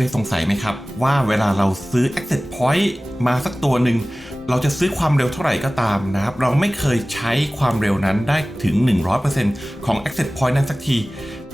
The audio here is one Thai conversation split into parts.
เคยสงสัยไหมครับ ว่าเวลาเราซื้อ Access Point มาสักตัวหนึ่ง เราจะซื้อความเร็วเท่าไหร่ก็ตามนะครับ เราไม่เคยใช้ความเร็วนั้นได้ถึง 100%ของ Access Point นั้นสักที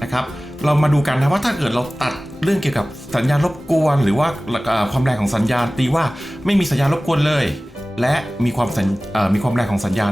นะครับเรามาดูกันนะว่าถ้าเกิดเราตัดเรื่องเกี่ยวกับสัญญาณรบกวน หรือว่าความแรงของสัญญาณตีว่าไม่มีสัญญาณรบกวนเลย และมีความมีความแรงของสัญญาณ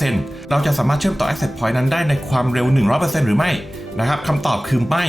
100%เราจะสามารถเชื่อมต่อ Access Point นั้นได้ในความเร็ว 100%หรือไม่นะครับคำตอบคือไม่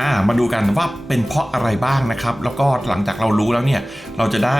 อ่ามาดูกันว่าเป็นเพราะอะไรบ้างนะครับ แล้วก็หลังจากเรารู้แล้วเนี่ยเราจะได้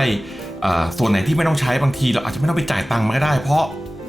ส่วนไหนที่ไม่ต้องใช้บางทีเราอาจจะไม่ต้องไปจ่ายตังค์มันก็ได้ เพราะ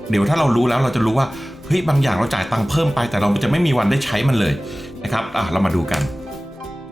เดี๋ยวถ้าเรารู้แล้วเราจะรู้ว่าเฮ้ยบางอย่างเราจ่ายตังค์เพิ่มไป แต่เราจะไม่มีวันได้ใช้มันเลยนะครับอ่าเรามาดูกัน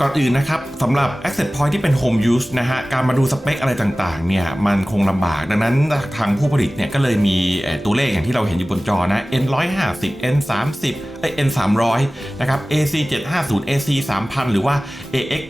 ก่อนอื่นนะครับสำหรับ Access Point ที่เป็น Home Use นะฮะการมาดูสเปคอะไรต่างๆเนี่ยมันคงลำบาก ดังนั้นทางผู้ผลิตเนี่ยก็เลยมีตัวเลขอย่างที่เราเห็นอยู่บนจอนะ N 150 N 30เอ้ย N 300นะครับ AC 750 AC 3000หรือว่า AX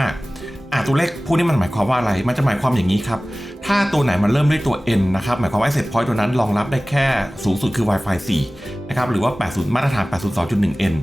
1500อะตัวเลขพวกนี้มันหมายความว่าอะไร มันจะหมายความอย่างนี้ครับ ถ้าตัวไหนมันเริ่มด้วยตัว N นะครับหมายความว่า Access Point ตัวนั้นรองรับได้แค่สูงสุดคือ Wi-Fi 4นะครับหรือว่า 80 มาตรฐาน 802.1N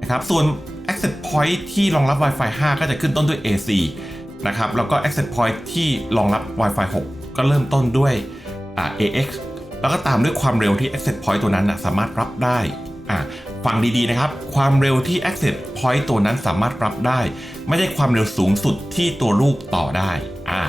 นะครับส่วน Access Point ที่รองรับ Wi-Fi 5 ก็จะขึ้นต้นด้วย AC นะครับ แล้วก็ Access Point ที่รองรับ Wi-Fi 6 ก็เริ่มต้นด้วย AX แล้วก็ตามด้วยความเร็วที่ Access Point ตัวนั้นนะสามารถรับได้ฟังดีๆนะครับ ความเร็วที่ Access Point ตัวนั้นสามารถรับได้ ไม่ใช่ความเร็วสูงสุดที่ตัวลูกต่อได้อ่า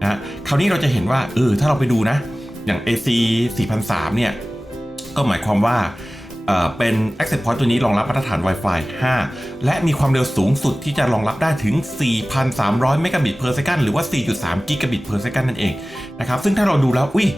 นะคราวนี้เราจะเห็นว่าเออถ้าเราไปดูนะ อย่าง AC 4003 เนี่ย ก็หมายความว่า เป็น Access Point ตัวนี้รองรับมาตรฐาน Wi-Fi 5 และมีความเร็วสูงสุดที่จะรองรับได้ถึง 4,300 เมกะบิต per second หรือว่า 4.3 กิกะบิต per second นั่นเองนะครับ ซึ่งถ้าเราดูแล้ว อุ้ย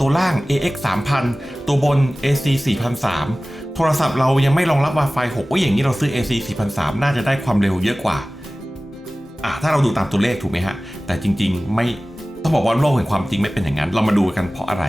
ตัวล่าง AX 3000 ตัวบน AC 4003 โทรศัพท์เรายังไม่รองรับ Wi-Fi 6 ว่าอย่างนี้เราซื้อ AC 4003 น่าจะได้ความเร็วเยอะกว่า อะ ถ้าเราดูตามตัวเลขถูกไหมฮะ แต่จริง ๆ ไม่ ต้องบอกว่าโลกแห่งความจริงไม่เป็นอย่างนั้น เรามาดูกันเพราะอะไร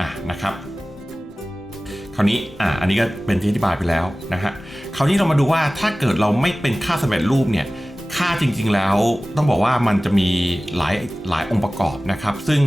อะ นะครับ ราวนี้อะอันนี้ก็เป็นที่อธิบายไปแล้วนะฮะคราวนี้เรามาดูว่าถ้าเกิดเราไม่เป็นค่าสำเร็จรูปเนี่ยค่าจริงๆแล้วต้องบอกว่ามันจะมีหลายหลายองค์ประกอบนะครับ ซึ่ง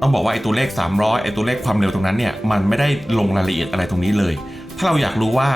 ต้องบอกว่าไอ้ตัวเลข 300ไอ้ตัวเลขความเร็วตรงนั้นเนี่ยมันไม่ได้ลงรายละเอียดอะไรตรงนี้เลย ถ้าเราอยากรู้ว่า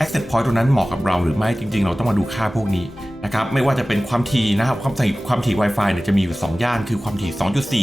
Access Point ตัวนั้นเหมาะกับเราหรือไม่จริง ๆ เราต้องมาดูค่าพวกนี้นะครับไม่ว่าจะเป็นความถี่นะครับความถี่ความถี่ Wi-Fi เนี่ยจะมีอยู่ 2 ย่านคือความถี่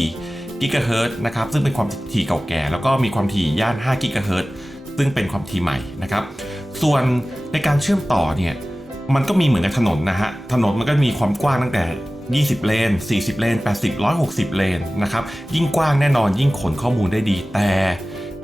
2.4 กิกะเฮิรต์นะครับซึ่งเป็นความถี่เก่าแก่ แล้วก็มีความถี่ย่าน5กิกะเฮิรตซ์ซึ่งเป็นความถี่ใหม่นะครับส่วนในการเชื่อมต่อเนี่ยมันก็มีเหมือนกับถนนนะฮะถนนมันก็มีความกว้างตั้งแต่ 20 เลน 40 เลน 80 160 เลนนะครับยิ่งกว้างแน่นอนยิ่งขนข้อมูลได้ดีแต่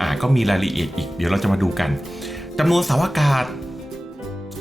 อ่าก็มีรายละเอียดอีกเดี๋ยวเราจะมาดูกันจำนวนเสาอากาศ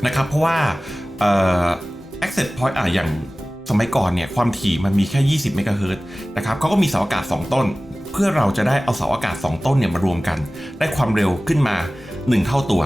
นะครับเพราะว่าเอ่อ access point อะอย่าง สมัยก่อนเนี่ยความถี่มันมีแค่ 20 เมกะเฮิรตซ์นะครับเขาก็มีเสาอากาศ 2 ต้น เพื่อเราจะได้เอาเสาอากาศ 2 ต้นเนี่ยมารวมกัน ได้ความเร็วขึ้นมา 1 เท่าตัว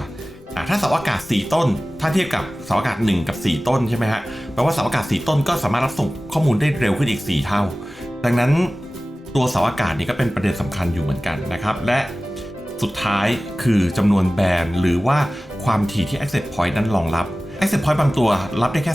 ถ้าเสาอากาศ 4 ต้น ถ้าเทียบกับเสาอากาศ 1 กับ 4 ต้นใช่ไหมฮะแปลว่าเสาอากาศ 4 ต้นก็สามารถรับส่งข้อมูลได้เร็วขึ้นอีก 4 เท่า ดังนั้นตัวเสาอากาศนี่ก็เป็นประเด็นสำคัญอยู่เหมือนกันนะครับ และสุดท้ายคือจำนวนแบนหรือว่าความถี่ที่ Access Point นั้นรองรับ Access Point บางตัวรับได้แค่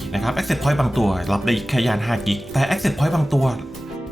2.4 นะครับ Access Point บางตัวรับได้แค่ย่าน5กิก แต่ Access Point บางตัว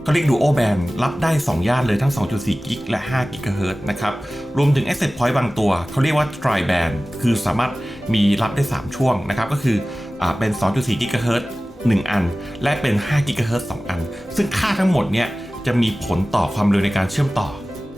เขาเรียก Duo Band รับได้ 2 ย่านเลยทั้ง 2.4 กิกและ 5 กิกะเฮิรตนะครับ รวมถึง Access Point บางตัว เขาเรียกว่า Tri Band คือสามารถมีรับได้ 3 ช่วงนะครับ ก็คืออเป็น 2.4 กิกะเฮิรต1อัน และเป็น 5 กิกะเฮิรต2อัน ซึ่งค่าทั้งหมดเนี่ยจะมีผลต่อความเร็วในการเชื่อมต่อ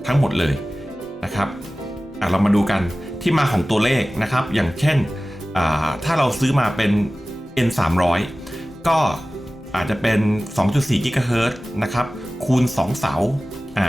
ทั้งหมดเลยนะครับอะเรามาดูกันที่มาของตัวเลขนะครับ อย่างเช่น ถ้าเราซื้อมาเป็น N 300ก็อาจจะเป็น 2.4กิกะเฮิรตซ์นะครับ คูณ 2 เสาอ่า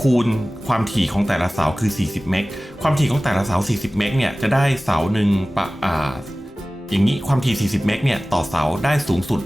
คูณความถี่ของแต่ละเสาคือ 40 เมก ความถี่ของแต่ละเสา 40 เมกเนี่ยจะได้เสาหนึ่งปะอ่าอย่างนี้ความถี่ 40 เมกเนี่ยต่อเสาได้สูงสุด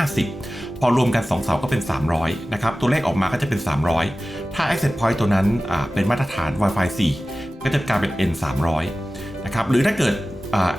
150 พอรวมกัน 2 เสาก็เป็น 300 นะครับ ตัวเลขออกมาก็จะเป็น 300 ถ้า access point ตัวนั้นเป็นมาตรฐาน Wi-Fi 4 ก็จะกลายเป็น N 300นะครับ หรือถ้าเกิด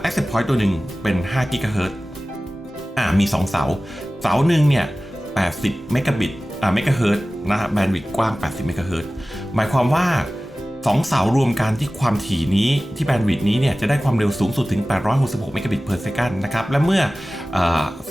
access point ตัวหนึ่งเป็น5กิกะเฮิรตอ่ามี 2 เสา เสาหนึ่งเนี่ย80 เมกะบิตอ่าเมกะเฮิรตซ์นะฮะแบนด์วิดต์กว้าง 80 เมกะเฮิรตซ์หมายความว่าสองเสารวมกันที่ความถี่นี้ที่แบนด์วิดต์นี้เนี่ยจะได้ความเร็วสูงสุดถึง 866 เมกะบิต per second นะครับ และเมื่ออ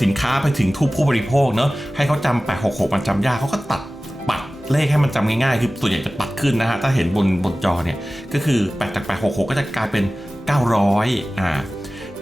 สินค้าไปถึงทุกผู้บริโภคเนอะให้เขาจำ 866 มันจำยากเขาก็ตัดปัดเลขให้มันจำง่ายๆ คือส่วนใหญ่จะปัดขึ้นนะฮะ ถ้าเห็นบนบนจอเนี่ย ก็คือ 8 จาก 866 ก็จะกลายเป็น 900อ่า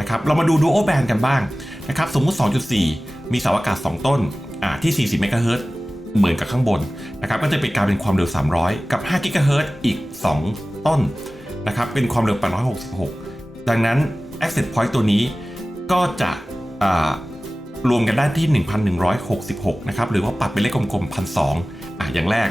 นะครับเรามาดู Duo Band กันบ้างนะครับสมมุติ 2.4 มีเสาอากาศ 2 ต้นอ่าที่ 40 เมกะเฮิรตซ์เหมือนกับข้างบนนะครับก็จะเป็นการเป็นความเร็ว 300 กับ 5 กิกะเฮิรตซ์อีก 2 ต้นนะครับเป็นความเร็ว 866 ดังนั้น access point ตัวนี้ก็จะอ่ารวมกันได้ที่ 1,166 นะครับ หรือว่าปัดเป็นเลขกลมๆพันสองอะอย่างแรก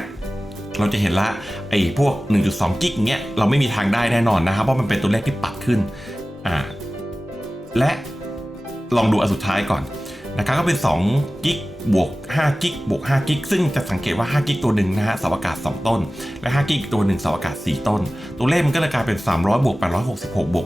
เราจะเห็นละไอ้พวก 1.2 กิกเงี้ยเราไม่มีทางได้แน่นอนนะครับเพราะมันเป็นตัวเลขที่ปัดขึ้นอ่าและลองดูอันสุดท้ายก่อนนะครับก็เป็น2กิกบวก5กิกบวก5กิกซึ่งจะสังเกตว่า5กิกตัวหนึ่งนะฮะเสาอากาศ 2 ต้น และ5กิกอีกตัวหนึ่งเสาอากาศ 4 ต้น ตัวเลขมันก็เลยกลายเป็น 300บวก866บวก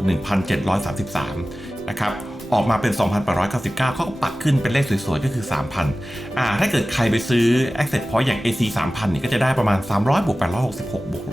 1,733 นะครับ ออกมาเป็น 2,899เขาก็ปัดขึ้นเป็นเลขสวยๆ ก็คือ 3,000อ่าถ้าเกิดใครไปซื้อ Access Point อย่าง AC 3,000นี่ก็จะได้ประมาณ 300บวก866บวก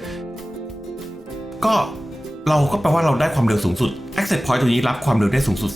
1,733 ก็เราก็แปลว่าเราได้ความเร็วสูงสุด Access Point ตัวนี้รับความเร็วได้สูงสุด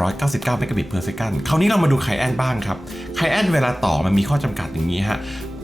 2,899 megabit per second คราวนี้เรามาดูไคแอนบ้างครับไคแอนเวลาต่อมันมีข้อจำกัดอย่างนี้ฮะ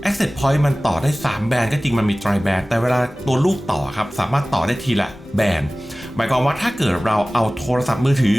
Access Point มันต่อได้ 3 แบรนด์ก็จริงมันมีไตรแบรนด์แต่เวลาตัวลูกต่อครับ สามารถต่อได้ทีละแบรนด์ หมายความว่าถ้าเกิดเราเอาโทรศัพท์มือถือ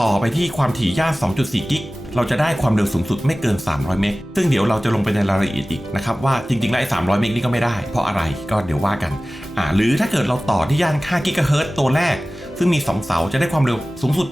ต่อไปที่ความถี่ย่าน2.4 กิก เราจะได้ความเร็วสูงสุดไม่เกิน 300 เมก ซึ่งเดี๋ยวเราจะลงไปในรายละเอียดอีกนะครับว่าจริงๆแล้วไอ้300 เมกนี่ก็ไม่ได้ เพราะอะไรก็เดี๋ยวว่ากันอ่าหรือถ้าเกิดเราต่อที่ย่าน5กิกะเฮิรตซ์ตัวแรก ซึ่งมี 2 เสาจะได้ความเร็วสูงสุด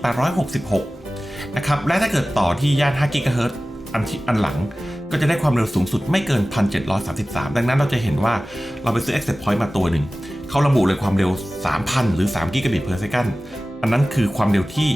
866 นะครับ และถ้าเกิดต่อที่ย่าน5กิกะเฮิรตซ์อันที่อันหลัง ก็จะได้ความเร็วสูงสุดไม่เกิน 1,733 ดังนั้นเราจะเห็นว่าเราไปซื้อ Access Point มาตัวหนึ่ง เขาระบุเลยความเร็ว 3,000 หรือ 3 กิกะบิต per second อันนั้นคือความเร็วที่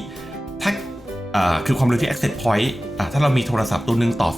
ถ้าคือความเร็วที่ access point ถ้าเรามีโทรศัพท์ตัวหนึ่งต่อ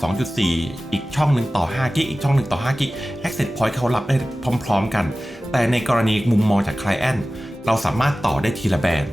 2.4 อีกช่องหนึ่งต่อ 5 กิก อีกช่องหนึ่งต่อ 5 กิก access point เขารับได้พร้อม ๆ กัน แต่ในกรณีมุมมองจาก client เราสามารถต่อได้ทีละแบรนด์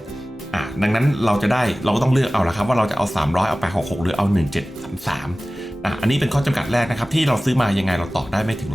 ดังนั้นเราจะได้เราก็ต้องเลือกเอาละครับว่าเราจะเอา 300 เอา866หรือเอา 1733 อะอันนี้เป็นข้อจำกัดแรกนะครับ ที่เราซื้อมายังไงเราต่อได้ไม่ถึง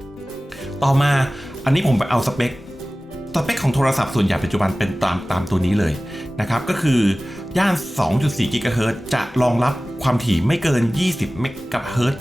100%ต่อมาอันนี้ผมไปเอาสเปคสเปคของโทรศัพท์ส่วนใหญ่ปัจจุบันเป็นตามตามตัวนี้เลยนะครับ ก็คือย่าน 2.4 กิกะเฮิรตจะรองรับความถี่ไม่เกิน 20 เมกะเฮิรต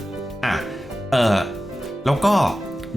อะเออแล้วก็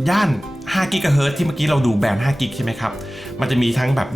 ย่าน 5 กิกะเฮิรตที่เมื่อกี้เราดูแบรนด์ 5 กิกใช่ไหมครับ มันจะมีทั้งแบบ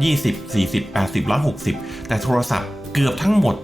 20 40 80 160 แต่โทรศัพท์เกือบทั้งหมด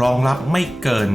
รองรับไม่เกิน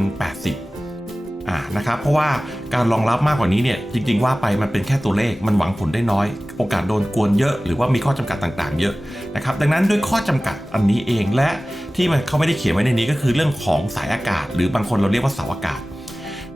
80อ่านะครับเพราะว่าการรองรับมากกว่านี้เนี่ยจริง ๆ ว่าไปมันเป็นแค่ตัวเลขมันหวังผลได้น้อย โอกาสโดนกวนเยอะหรือว่ามีข้อจำกัดต่างๆ เยอะนะครับดังนั้นด้วยข้อจำกัดอันนี้เองและที่มันเขาไม่ได้เขียนไว้ในนี้ก็คือเรื่องของสายอากาศ หรือบางคนเราเรียกว่าเสาอากาศ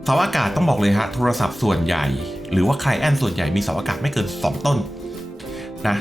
เสาอากาศต้องบอกเลยฮะโทรศัพท์ส่วนใหญ่ หรือว่าใครแอนส่วนใหญ่มีเสาอากาศไม่เกิน 2 ต้นนะ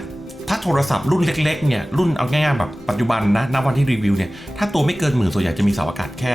ถ้าโทรศัพท์รุ่นเล็กๆเนี่ยรุ่นเอาง่ายๆแบบปัจจุบันนะณวันที่รีวิวเนี่ยถ้าตัวไม่เกินหมื่นส่วนใหญ่จะมีเสาอากาศแค่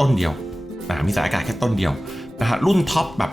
ต้นเดียวอ่ามีสายอากาศแค่ต้นเดียวนะฮะรุ่นท็อปแบบ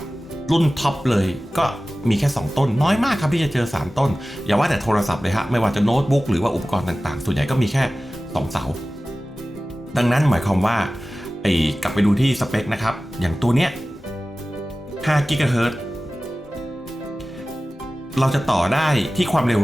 รุ่นท็อปเลยก็มีแค่ 2 ต้น น้อยมากครับที่จะเจอ 3 ต้น อย่าว่าแต่โทรศัพท์เลยฮะไม่ว่าจะโน้ตบุ๊กหรือว่าอุปกรณ์ต่างๆ ส่วนใหญ่ก็มีแค่ 2 เสา ดังนั้นหมายความว่าไอ้กลับไปดูที่สเปคนะครับ อย่างตัวเนี้ย5กิกะเฮิรตซ์ เราจะต่อได้ที่ความเร็ว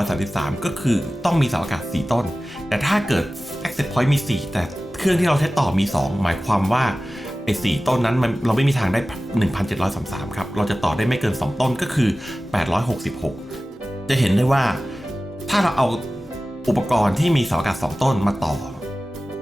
1,733 ก็คือต้องมีเสาอากาศ 4 ต้น แต่ถ้าเกิด Access Point มี 4 แต่เครื่องที่เราใช้ต่อมี 2 หมายความว่าไอ้4ต้นนั้นมันเราไม่มีทางได้ 1,733 ครับ เราจะต่อได้ไม่เกิน 2 ต้นก็คือ 866 จะเห็นได้ว่าถ้าเราเอาอุปกรณ์ที่มีเสาอากาศ 2 ต้นมาต่อ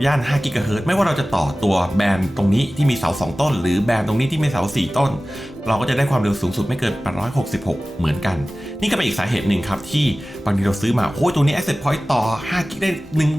ย่าน5กิกะเฮิรตไม่ว่าเราจะต่อตัวแบนตรงนี้ที่มีเสา 2 ต้น หรือแบนตรงนี้ที่มีเสา 4 ต้น เราก็จะได้ความเร็วสูงสุดไม่เกิน 866 เหมือนกัน นี่ก็เป็นอีกสาเหตุหนึ่งครับ ที่บางทีเราซื้อมา โอ้ยตัวนี้ Access Point ต่อ 5 กิกได้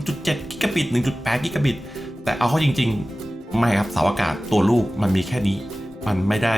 1.7 กิกะบิต 1.8 กิกะบิต แต่เอาเข้าจริง ๆ ไม่ครับเสาอากาศตัวลูกมันมีแค่นี้ มันไม่ได้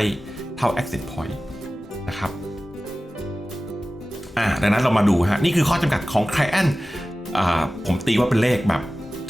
เท่า Access Point นะครับอ่าดังนั้นเรามาดูฮะนี่คือข้อจำกัดของ Client อ่าผมตีว่าเป็นเลขแบบ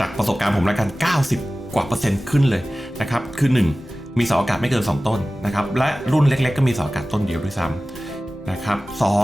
จากประสบการณ์ผมแล้วกัน 90 กว่าเปอร์เซ็นต์ขึ้นเลยนะครับ คือ 1 มีเสาอากาศไม่เกิน 2 ต้นนะครับ และรุ่นเล็ก ๆ ก็มีเสาอากาศต้นเดียวด้วยซ้ำนะครับ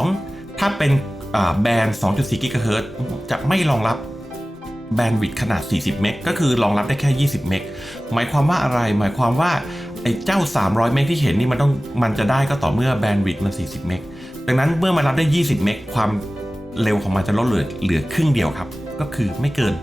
2ถ้าเป็นแบรนด์2.4กิกะเฮิรตซ์จะไม่รองรับแบนด์วิดต์ขนาด 40 เมก ก็คือรองรับได้แค่ 20 เมก หมายความว่าอะไร หมายความว่าไอ้เจ้า 300 เมกที่เห็นนี่มันต้องมันจะได้ก็ต่อเมื่อแบนด์วิดต์มัน 40 เมก ดังนั้นเมื่อมันรับได้ 20 เมก ความเร็วของมันจะลดเหลือเหลือครึ่งเดียวครับ ก็คือไม่เกิน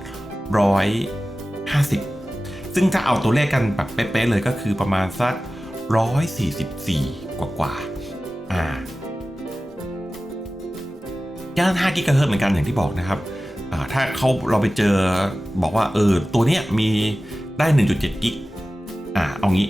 150 ซึ่งถ้าเอาตัวเลขกันแบบเป๊ะๆเลยก็คือประมาณสัก 144 กว่าๆอ่าย่าน5กิกะเฮิรตซ์เหมือนกันอย่างที่บอกนะครับถ้าเขาเราไปเจอบอกว่าเออตัวเนี้ยมีได้ 1.7 กิกอ่าเอางี้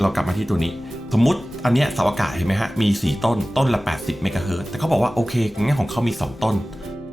เรากลับมาที่ตัวนี้ สมมติอันเนี้ยเสาอากาศเห็นไหมฮะ มี 4 ต้นต้นละ 80 เมกะเฮิร์ตแต่เขาบอกว่าโอเคงั้นของเขามี 2 ต้น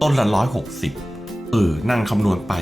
ต้นละ 160 เออนั่งคำนวณไป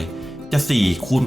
จะ 4 คูณ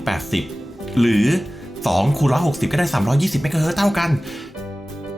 80 หรือ 2 คูณ 160 ก็ได้ 320 เมกะเฮิรตซ์เท่ากัน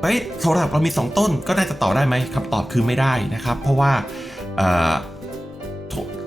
เฮ้ยโทรศัพท์เรามี 2 ต้นก็น่าจะต่อได้ไหมคำตอบคือไม่ได้นะครับ เพราะว่า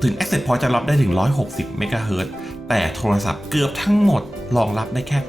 ถึง Access Point จะรับได้ถึง 160 เมกะเฮิรตซ์แต่โทรศัพท์เกือบทั้งหมดรองรับได้แค่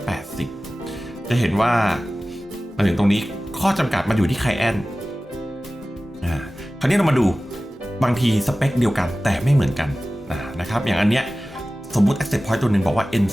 80 จะเห็นว่ามาถึงตรงนี้ข้อจำกัดมาอยู่ที่ไคแอนคราวนี้เรามาดูบางทีสเปคเดียวกันแต่ไม่เหมือนกัน นะครับอย่างอันเนี้ยสมมุติ Access Point ตัวหนึ่งบอกว่า N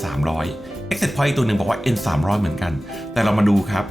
300 Access Point อีกตัวหนึ่งบอกว่า N 300เหมือนกัน แต่เรามาดูครับ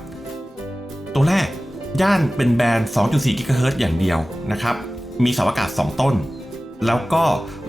ตัวแรกย่านเป็นแบรนด์ 2.4กิกะเฮิรตซ์อย่างเดียวนะครับ มีเสาอากาศ 2 ต้น แล้วก็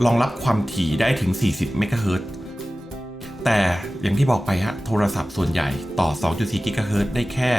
รองรับความถี่ได้ถึง 40 เมกะเฮิรตซ์แต่อย่างที่บอกไปฮะ โทรศัพท์ส่วนใหญ่ต่อ 2.4กิกะเฮิรตซ์ได้แค่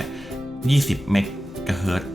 20 เมกะเฮิรตซ์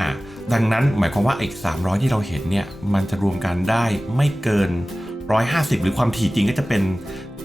อะ ดังนั้นหมายความว่าอีก 300 ที่เราเห็นเนี่ยมันจะรวมกันได้ไม่เกิน 150 หรือความถี่จริงก็จะเป็น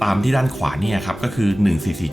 ตามที่ด้านขวาเนี่ยครับก็คือ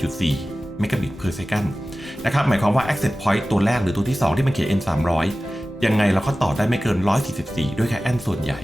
144.4 เมกะบิต per second นะครับหมายความว่า access point ตัวแรกหรือตัวที่ 2 ที่มันเขียน n 300ยังไงเราก็ต่อได้ไม่เกิน 144 ด้วยแค่ n ส่วนใหญ่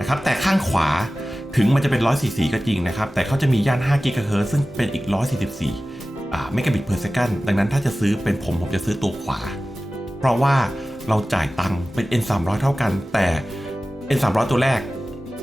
นะครับแต่ข้างขวาถึงมันจะเป็น 144 ก็จริงนะครับ แต่เขาจะมีย่าน5 GHz ซึ่งเป็นอีก 144 อ่าเมกะบิต per second ดังนั้นถ้าจะซื้อเป็นผมผมจะซื้อตัวขวา เพราะว่า เราจ่ายตังค์เป็น n 300 เท่ากัน แต่ n 300 ตัวแรก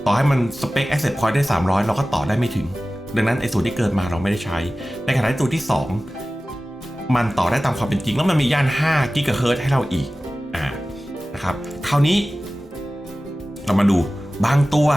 ต่อให้มันสเปค access point ได้ 300 เราก็ต่อได้ไม่ถึง ดังนั้นไอ้ส่วนที่เกินมาเราไม่ได้ใช้ ในขณะที่ตัวที่ 2 มันต่อได้ตามความเป็นจริง แล้วมันมีย่าน5กิกะเฮิรตซ์ให้เราอีกอ่านะครับคราวนี้ เรามาดูบางตัว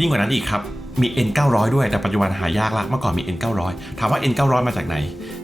ยิ่งกว่านั้นอีกครับมี N 900ด้วยแต่ปัจจุบันหายากละเมื่อก่อนมี N 900ถามว่า N 900มาจากไหน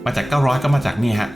มาจาก 900 ก็มาจากนี่ฮะ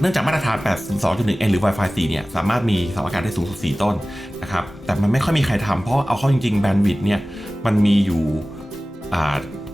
เนื่องจากมาตรฐาน 802.1n หรือ Wi-Fi 4 เนี่ย สามารถมีเสาอากาศได้สูงสุด 4 ต้นนะครับ แต่มันไม่ค่อยมีใครทำเพราะเอาเข้าจริงๆ แบนด์วิดเนี่ย มันมีอยู่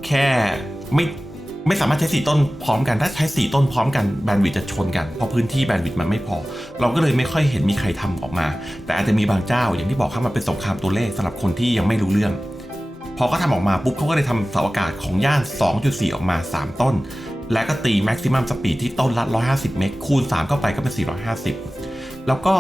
แค่ไม่ไม่สามารถใช้ 4 ต้นพร้อมกัน ถ้าใช้ 4 ต้นพร้อมกันแบนด์วิดจะชนกัน เพราะพื้นที่แบนด์วิดมันไม่พอ เราก็เลยไม่ค่อยเห็นมีใครทำออกมา แต่อาจจะมีบางเจ้า อย่างที่บอกครับมันเป็นสงครามตัวเลขสำหรับคนที่ยังไม่รู้เรื่อง พอเขาทำออกมาปุ๊บเขาก็เลยทำเสาอากาศของย่าน 2.4 ออกมา 3 ต้น และก็ตีแม็กซิมัมสปีดที่ต้นละ 150 เมกคูณ 3 เข้าไปก็เป็น 450 แล้วก็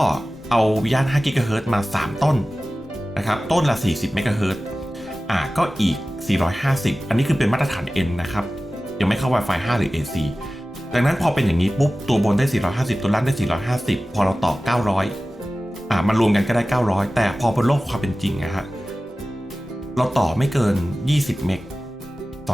เอาย่าน5กิกะเฮิรตซ์มา 3 ต้นนะครับ ต้นละ 40 เมกะเฮิรตซ์อ่าก็อีก 450 อันนี้คือเป็นมาตรฐาน N นะครับ ยังไม่เข้า Wi-Fi 5 หรือ AC ดังนั้นพอเป็นอย่างนี้ปุ๊บ ตัวบนได้ 450 ตัวล่างได้ 450 พอเราต่อ 900 อ่ามันรวมกันก็ได้ 900 แต่พอบนโลกความเป็นจริงนะฮะเราต่อไม่เกิน 20 เมก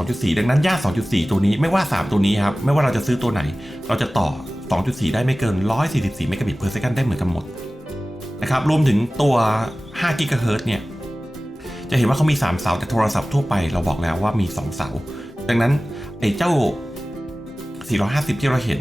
2.4 ดังนั้นย่า 2.4 ตัวนี้ไม่ว่า 3 ตัวนี้ครับไม่ว่าเราจะซื้อตัวไหน เราจะต่อ 2.4 ได้ไม่เกิน 144 เมกะบิต per second ได้เหมือนกันหมดนะครับรวมถึงตัว5กิกะเฮิรตซ์เนี่ยจะเห็นว่าเขามี 3 เสา แต่โทรศัพท์ทั่วไปเราบอกแล้วว่ามี 2 เสา ดังนั้นไอ้เจ้า 450 ที่เราเห็น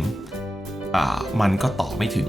อ่ามันก็ต่อไม่ถึง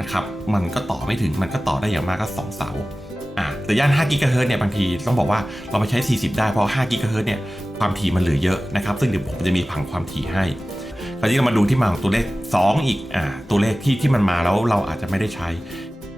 นะครับ มันก็ต่อไม่ถึง มันก็ต่อได้อย่างมากก็ 2 เสา อ่าแต่ย่าน5กิกะเฮิรตซ์เนี่ยบางทีต้องบอกว่าเราไปใช้ 40 ได้เพราะ5กิกะเฮิรตซ์เนี่ยความถี่มันเหลือเยอะนะครับ ซึ่งเดี๋ยวผมจะมีผังความถี่ให้คราวนี้เรามาดูที่มาของตัวเลข 2 อีกอ่าตัวเลขที่ที่มันมาแล้วเราอาจจะไม่ได้ใช้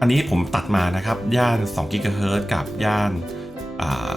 อันนี้ผมตัดมานะครับ ย่าน2กิกะเฮิรตซ์กับย่านอ่า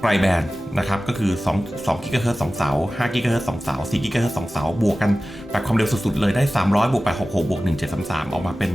ไกลแบนนะครับก็คือ2 2กิกะเฮิรตซ์2เสา5กิกะเฮิรตซ์2เสา4กิกะเฮิรตซ์2เสาบวกกันแบบความเร็วสุดๆเลยได้ 300บวก866บวก1733 ออกมาเป็น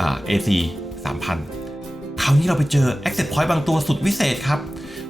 อ่า AC 3,000 คราวนี้เราไปเจอ Access Point บางตัวสุดวิเศษครับ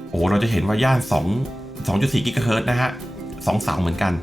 โอ้เราจะเห็นว่าย่าน 2 2.4กิกะเฮิรตซ์นะฮะ2เสาเหมือนกัน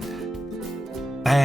แต่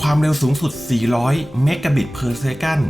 ความเร็วสูงสุด 400 เมกะบิต per second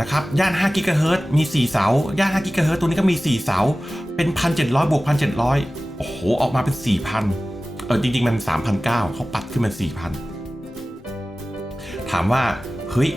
นะครับ ย่าน 5 กิกะเฮิรตซ์มี 4 เสา ย่าน 5 กิกะเฮิรตซ์ตัวนี้ก็มี 4 เสา เป็น 1,700 บวก 1,700 โอ้โห ออกมาเป็น 4,000 เออ จริง ๆ มัน 3,900เขาปัดขึ้นเป็น4,000 ถามว่า เฮ้ย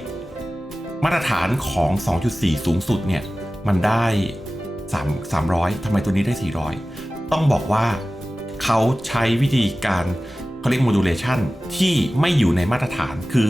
มาตรฐานของ 2.4 สูงสุดเนี่ย มันได้3 300ทำไมตัวนี้ได้ 400 ต้องบอกว่าเขาใช้วิธีการเขาเรียก modulation ที่ไม่อยู่ในมาตรฐานคือ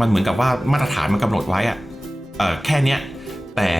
มันเหมือนกับว่ามาตรฐานมันกำหนดไว้อะออแค่เนี้ยแต่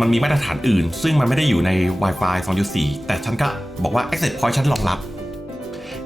มันมีมาตรฐานอื่น ซึ่งมันไม่ได้อยู่ใน Wi-Fi 2.4 แต่ฉันก็บอกว่า Access Point ฉันรองรับ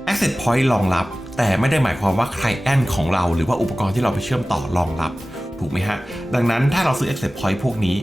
Access Point รองรับ แต่ไม่ได้หมายความว่า Client ของเรา หรือว่าอุปกรณ์ที่เราไปเชื่อมต่อรองรับ ถูกไหมฮะ ดังนั้นถ้าเราซื้อ Access Point พวกนี้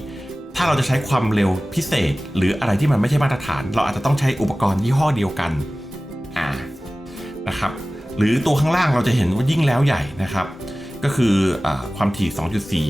ถ้าเราจะใช้ความเร็วพิเศษ หรืออะไรที่มันไม่ใช่มาตรฐาน เราอาจจะต้องใช้อุปกรณ์ยี่ห้อเดียวกันอ่านะครับหรือตัวข้างล่างเราจะเห็นว่ายิ่งแล้วใหญ่นะครับ ก็คืออความถี่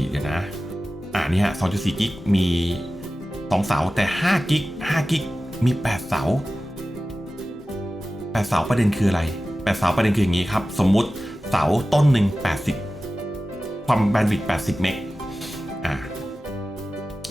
2.4 เดี๋ยวนะอ่านี่ฮะ 2.4 กิกมี 2 เสาแต่ 5 กิก 5 กิกมี 8 เสา 8 เสาประเด็นคืออะไร 8 เสาประเด็นคืออย่างนี้ครับ สมมุติเสาต้นหนึ่ง80 ความแบนด์วิดต์80 เมกอ่า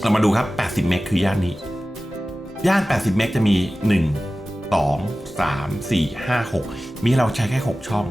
เรามาดูครับ 80 เมกคือย่านนี้ ย่าน 80 เมกจะมี 1 2 3 4 5 6 มีเราใช้แค่ 6 ช่อง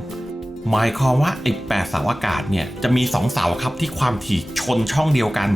หมายความว่าไอ้8เสาอากาศเนี่ยจะมี 2 เสาครับที่ความถี่ชนช่องเดียวกัน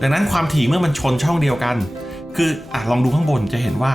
ดังนั้นความถี่เมื่อมันชนช่องเดียวกัน คืออะลองดูข้างบนจะเห็นว่า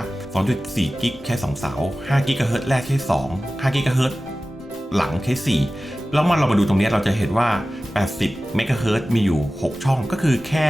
2.4 กิกแค่ 2 เสา 5 กิกะเฮิรตแรกแค่ 2 5 กิกะเฮิรตหลังแค่ 4 แล้วมันเรามาดูตรงนี้เราจะเห็นว่า 80เมกะเฮิรตมีอยู่ 6 ช่องก็คือแค่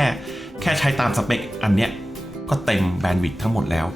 แค่ใช้ตามสเปคอันเนี้ยก็เต็มแบนด์วิดต์ทั้งหมดแล้ว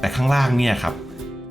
แต่ข้างล่างเนี่ยครับ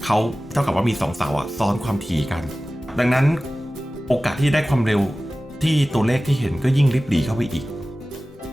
เขาเท่ากับว่ามี 2 เสาอะซ้อนความถี่กัน ดังนั้นโอกาสที่ได้ความเร็วที่ตัวเลขที่เห็นก็ยิ่งริบหรี่เข้าไปอีก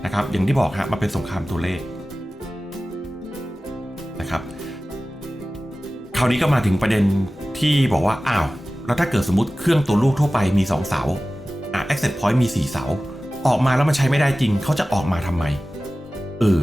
นะครับอย่างที่บอกฮะมันเป็นสงครามตัวเลขนะครับคราวนี้ก็มาถึงประเด็นที่บอกว่าอ้าว แล้วถ้าเกิดสมมติเครื่องตัวลูกทั่วไปมี 2 เสาอะ access point มี 4 เสา ออกมาแล้วมันใช้ไม่ได้จริง เขาจะออกมาทำไม เออ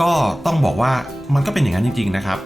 ก็ต้องบอกว่ามันก็เป็นอย่างนั้นจริง ๆ นะครับ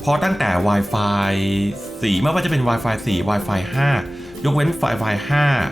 เพราะตั้งแต่ Wi-Fi 4 ไม่ว่าจะเป็น Wi-Fi 4 Wi-Fi 5 ยกเว้น Wi-Fi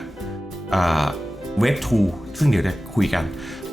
5อ่า Wave 2ซึ่งเดี๋ยวจะคุยกัน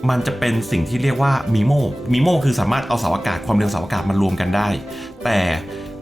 มันจะเป็นสิ่งที่เรียกว่า MIMO MIMO คือสามารถเอาเสาอากาศความเร็วเสาอากาศมารวมกันได้ แต่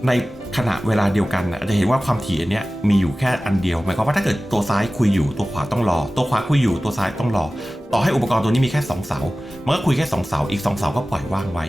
ใน ขณะเวลาเดียวกันนะจะเห็นว่าความถี่อันเนี้ยมีอยู่แค่อันเดียวหมายความว่าถ้าเกิดตัวซ้ายคุยอยู่ตัวขวาต้องรอ ตัวขวาคุยอยู่ตัวซ้ายต้องรอ ต่อให้อุปกรณ์ตัวนี้มีแค่สองเสา มันก็คุยแค่สองเสา อีกสองเสาก็ปล่อยว่างไว้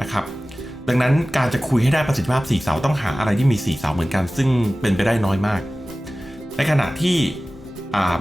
นะครับดังนั้นการจะคุยให้ได้ประสิทธิภาพ 4 เสาต้องหาอะไรที่มี 4 เสาเหมือนกัน ซึ่งเป็นไปได้น้อยมาก ในขณะที่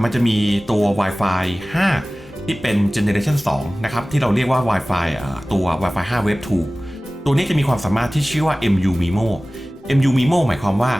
มันจะมีตัว Wi-Fi 5 ที่เป็น Generation 2 นะครับ ที่เราเรียกว่า Wi-Fi ตัว Wi-Fi 5 Wave 2ตัวนี้จะมีความสามารถที่ชื่อว่า MU MIMO MU MIMO หมายความว่า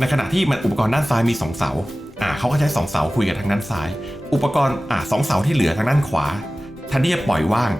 ในขณะที่มันอุปกรณ์ด้านซ้ายมี 2 เสาอ่าเขาก็ใช้ 2 เสาคุยกันทางด้านซ้าย อุปกรณ์อ่าสองเสาที่เหลือทางด้านขวาแทนที่จะปล่อยว่าง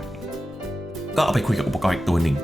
ก็เอาไปคุยกับอุปกรณ์อีกตัวหนึ่ง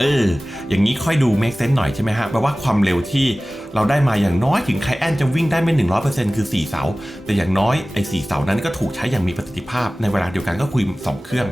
เออ อย่างนี้ค่อยดู make sense หน่อยใช่ไหมฮะ แปลว่าความเร็วที่เราได้มาอย่างน้อยถึงไคแอนจะวิ่งได้ไม่ 100%คือ 4 เสา แต่อย่างน้อยไอ้4เสานั้นก็ถูกใช้อย่างมีประสิทธิภาพในเวลาเดียวกันก็คุย 2 เครื่อง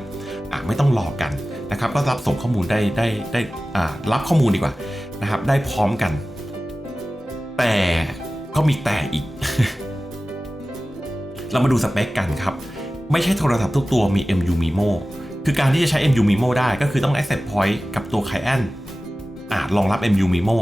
อะ ไม่ต้องรอกันนะครับ ก็รับส่งข้อมูลได้ได้ได้อ่ารับข้อมูลดีกว่า นะครับได้พร้อมกัน แต่ก็มีแต่อีก เรามาดูสเปคกันครับ ไม่ใช่โทรศัพท์ทุกตัวมี MU MIMO คือการที่จะใช้ MU MIMO ได้ก็คือต้อง Access Point กับตัว Cayenne อ่ารองรับ MU MIMO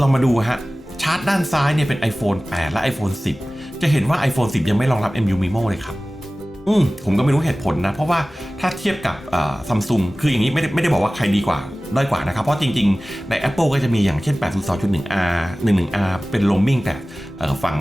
ลองมาดูฮะ ชาร์จด้านซ้ายเนี่ยเป็น iPhone 8 และ iPhone 10 จะเห็นว่า iPhone 10 ยังไม่รองรับ MU MIMO เลยครับ อืมผมก็ไม่รู้เหตุผลนะ เพราะว่าถ้าเทียบกับซัมซุงคืออย่างนี้ไม่ได้ไม่ได้บอกว่าใครดีกว่าด้อยกว่านะครับ เพราะจริงๆ ใน Apple ก็จะมีอย่างเช่น 802.1R 11R เป็นโ o มมิ่งแต่ฝั่ง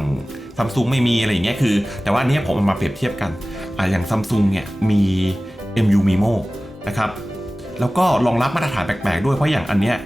ซัมซุงไม่มีอะไรอย่างเงี้ยคือ แต่ว่าอันเนี้ยผมเอามาเปรียบเทียบกันออย่างซัมซุงเนี่ยมี MU MIMO นะครับแล้วก็รองรับมาตรฐานแปลกๆด้วยเพราะอย่างอันเนี้ย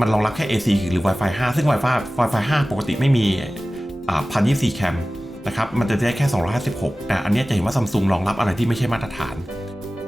มันรองรับแค่ AC หรือ Wi-Fi 5 ซึ่ง Wi-Fi Wi-Fi 5 ปกติไม่มีอ่า1,024แคม นะครับมันจะได้แค่ 256แต่อันนี้จะเห็นว่าซัมซุงรองรับอะไรที่ไม่ใช่มาตรฐาน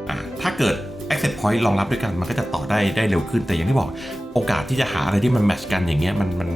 อ่าถ้าเกิด Access Point รองรับด้วยกันมันก็จะต่อได้ได้เร็วขึ้นแต่อย่างที่บอกโอกาสที่จะหาอะไรที่มันแมทช์กันอย่างเงี้ยมันมัน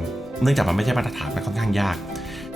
เนื่องจากมันไม่ใช่มาตรฐานมันค่อนข้างยาก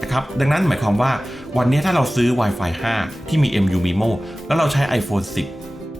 นะครับดังนั้นหมายความว่าวันนี้ถ้าเราซื้อ Wi-Fi 5 ที่มี MU MIMO แล้วเราใช้ iPhone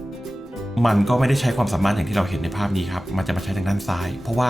10 มันก็ไม่ได้ใช้ความสามารถอย่างที่เราเห็นในภาพนี้ครับ มันจะมาใช้ทางด้านซ้าย เพราะว่า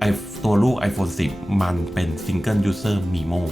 ไอตัวลูก iPhone 10 มันเป็น Single User MIMO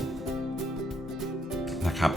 นะครับ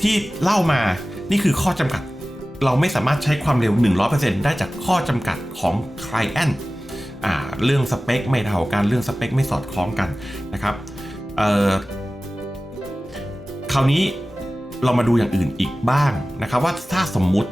ที่เล่ามานี่คือข้อจำกัด เราไม่สามารถใช้ความเร็ว 100%ได้จากข้อจำกัดของ Client อ่าเรื่องสเปคไม่เท่ากันเรื่องสเปคไม่สอดคล้องกันนะครับคราวนี้เรามาดูอย่างอื่นอีกบ้างนะครับว่าถ้าสมมุติ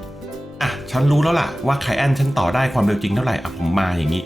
อะฉันรู้แล้วล่ะว่าไคลแอนฉันต่อได้ความเร็วจริงเท่าไหร่อะผมมาอย่างนี้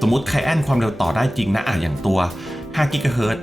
สมมติไคลแอนความเร็วต่อได้จริงนะอะอย่างตัว5กิกะเฮิรต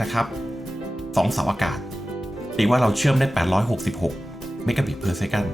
นะครับ 2 เสาอากาศตีว่าเราเชื่อมได้ 866 เมกะบิต per second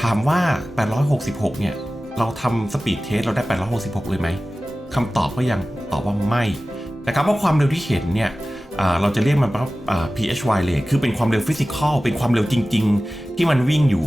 ถามว่า 866 เนี่ย เราทำสปีดเทสเราได้ 866 เลยไหมคำตอบก็ยังตอบว่าไม่นะครับว่าความเร็วที่เห็นเนี่ยเราจะเรียกมันว่า PHY rate คือเป็นความเร็วฟิสิกอลเป็นความเร็วจริง ๆ ที่มันวิ่งอยู่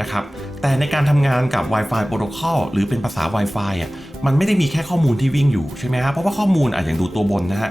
นะครับ แต่ในการทำงานกับ Wi-Fi Protocol หรือเป็นภาษา Wi-Fi อะ มันไม่ได้มีแค่ข้อมูลที่วิ่งอยู่ใช่ไหมฮะ เพราะว่าข้อมูลอาจอย่างดูตัวบนนะฮะ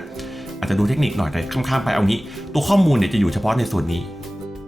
อาจจะดูเทคนิคหน่อยแต่ข้ามๆไปเอางี้ ตัวข้อมูลเนี่ยจะอยู่เฉพาะในส่วนนี้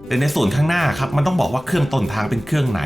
แต่ในส่วนข้างหน้าครับมันต้องบอกว่าเครื่องต้นทางเป็นเครื่องไหน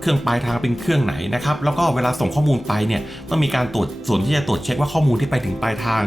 เครื่องปลายทางเป็นเครื่องไหนนะครับแล้วก็เวลาส่งข้อมูลไปเนี่ยต้องมีการตรวจส่วนที่จะตรวจเช็คว่าข้อมูลที่ไปถึงปลายทาง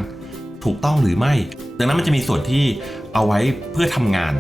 ถูกต้องหรือไม่ ดังนั้นมันจะมีส่วนที่เอาไว้เพื่อทำงาน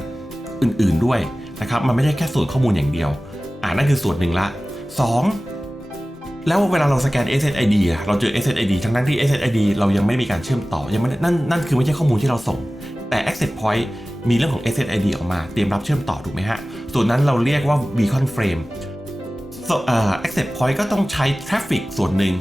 อื่นๆด้วยนะครับมันไม่ใช่แค่ส่วนข้อมูลอย่างเดียวอ่านั่นคือส่วนหนึ่งละ 2 แล้วเวลาเราสแกน SSID เราเจอ SSID ทั้งนั้นที่ SSID เรายังไม่มีการเชื่อมต่อยังไม่นั่นนั่นคือไม่ใช่ข้อมูลที่เราส่ง แต่ Access Point มีเรื่องของ SSID ออกมาเตรียมรับเชื่อมต่อถูกไหมฮะ ส่วนนั้นเราเรียกว่า Beacon Frame ส่วนเอ่อ Access Point ก็ต้องใช้ Traffic ส่วนหนึ่ง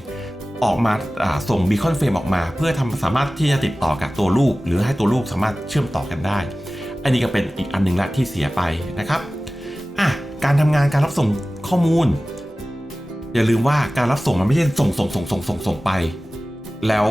ออกมาอ่าส่ง Beacon Frame ออกมา เพื่อทำสามารถที่จะติดต่อกับตัวลูก หรือให้ตัวลูกสามารถเชื่อมต่อกันได้ อันนี้ก็เป็นอีกอันหนึ่งละที่เสียไปนะครับอะการทำงานการรับส่งข้อมูล อย่าลืมว่าการรับส่งมันไม่ใช่ส่งส่งส่งส่งส่งส่งไป แล้ว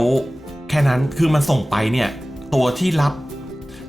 แค่นั้นคือมันส่งไปเนี่ยตัวที่รับ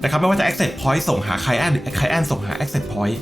นะครับไม่ว่าจะ access point ส่งหา client หรือ client ส่งหา access point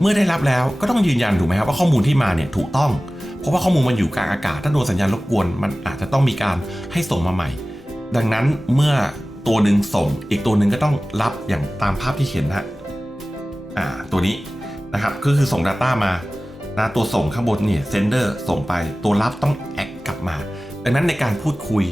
เมื่อได้รับแล้วก็ต้องยืนยันถูกไหมครับว่าข้อมูลที่มาเนี่ยถูกต้อง เพราะว่าข้อมูลมันอยู่กลางอากาศ ถ้าโดนสัญญาณรบกวนมันอาจจะต้องมีการให้ส่งมาใหม่ ดังนั้นเมื่อตัวหนึ่งส่งอีกตัวหนึ่งก็ต้องรับอย่างตามภาพที่เห็นนะฮะอ่าตัวนี้นะครับก็คือส่ง Data มา นะตัวส่งข้างบนเนี่ยเซนเดอร์ส่งไปตัวรับต้องแอคกลับมาดังนั้นในการพูดคุย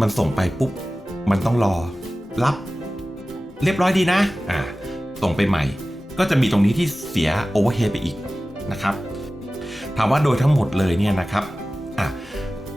มันส่งไปปุ๊บ มันต้องรอรับ เรียบร้อยดีนะอ่าส่งไปใหม่ ก็จะมีตรงนี้ที่เสียโอเวอร์เฮดไปอีกนะครับถามว่าโดยทั้งหมดเลยเนี่ยนะครับอะ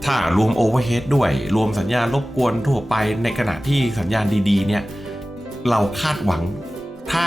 ถ้ารวมโอเวอร์เฮดด้วย รวมสัญญาณรบกวนทั่วไปในขณะที่สัญญาณดีๆเนี่ยเราคาดหวังถ้า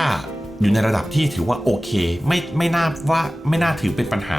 อยู่ในระดับที่ถือว่าโอเค ไม่ไม่น่าว่าไม่น่าถือเป็นปัญหา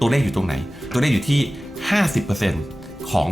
ตัวเลขอยู่ตรงไหน ตัวเลขอยู่ที่ 50%ของ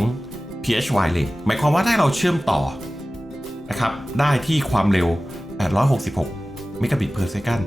PHY เลยหมายความว่าถ้าเราเชื่อมต่อนะครับได้ที่ความเร็ว 866 เมกะบิต per second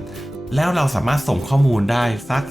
แล้วเราสามารถส่งข้อมูลได้สัก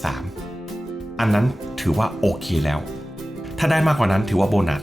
433 อันนั้นถือว่าโอเคแล้ว ถ้าได้มากกว่านั้นถือว่าโบนัส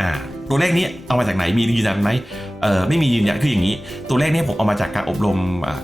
อ่า ตัวเลขนี้เอามาจากไหนมียืนยันไหม เออไม่มียืนยันคืออย่างนี้ ตัวเลขนี้ผมเอามาจากการอบรม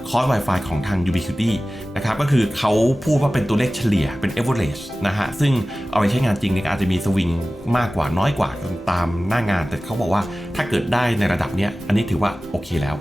คอร์ส Wi-Fi ของทาง Ubiquiti นะครับก็คือเขาพูดว่าเป็นตัวเลขเฉลี่ยเป็น average นะฮะ ซึ่งเอาไปใช้งานจริงเนี่ยอาจจะมีสวิงมากกว่าน้อยกว่าตามหน้างาน แต่เขาบอกว่าถ้าเกิดได้ในระดับเนี้ยอันนี้ถือว่าโอเคแล้ว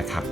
นะครับ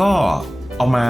ก็เอามา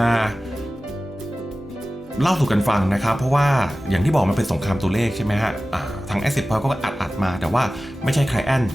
เล่าสู่กันฟังนะครับ เพราะว่าอย่างที่บอกมันเป็นสงครามตัวเลขใช่ไหมฮะอ่า ทาง Asset Point ก็อัดอัดมา แต่ว่าไม่ใช่ Client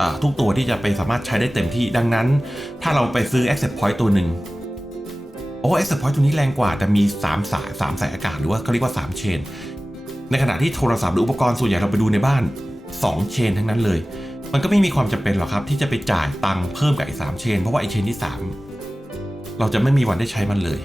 อ่าทุกตัวที่จะไปสามารถใช้ได้เต็มที่ดังนั้น ถ้าเราไปซื้อ Asset Point ตัวหนึ่งโอ้ Asset Point ตัวนี้แรงกว่าแต่มี 3 สาย3สายอากาศหรือว่าเขาเรียกว่า 3 เชน ในขณะที่โทรศัพท์หรืออุปกรณ์ส่วนใหญ่เราไปดูในบ้าน 2 เชนทั้งนั้นเลย มันก็ไม่มีความจำเป็นหรอกครับ ที่จะไปจ่ายตังค์เพิ่มกับไอ้สามเชน เพราะว่าไอ้เชนที่ 3 เราจะไม่มีวันได้ใช้มันเลย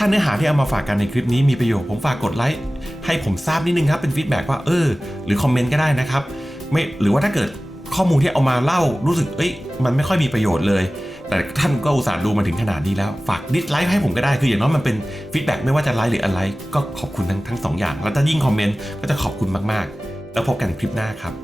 ถ้าเนื้อหาที่เอามาฝากกันในคลิปนี้มีประโยชน์ผมฝากกดไลค์ให้ผมทราบนิดนึงครับเป็นฟีดแบ็กว่าเออ หรือคอมเมนต์ก็ได้นะครับไม่หรือว่าถ้าเกิดข้อมูลที่เอามาเล่ารู้สึกเอ้ยมันไม่ค่อยมีประโยชน์เลย แต่ท่านก็อุตส่าห์ดูมาถึงขนาดนี้แล้วฝากดิสไลค์ให้ผมก็ได้คืออย่างน้อยมันเป็นฟีดแบ็กไม่ว่าจะไลค์หรืออะไรก็ขอบคุณทั้งทั้งสองอย่าง แล้วถ้ายิ่งคอมเมนต์ก็จะขอบคุณมากๆ แล้วพบกันคลิปหน้าครับ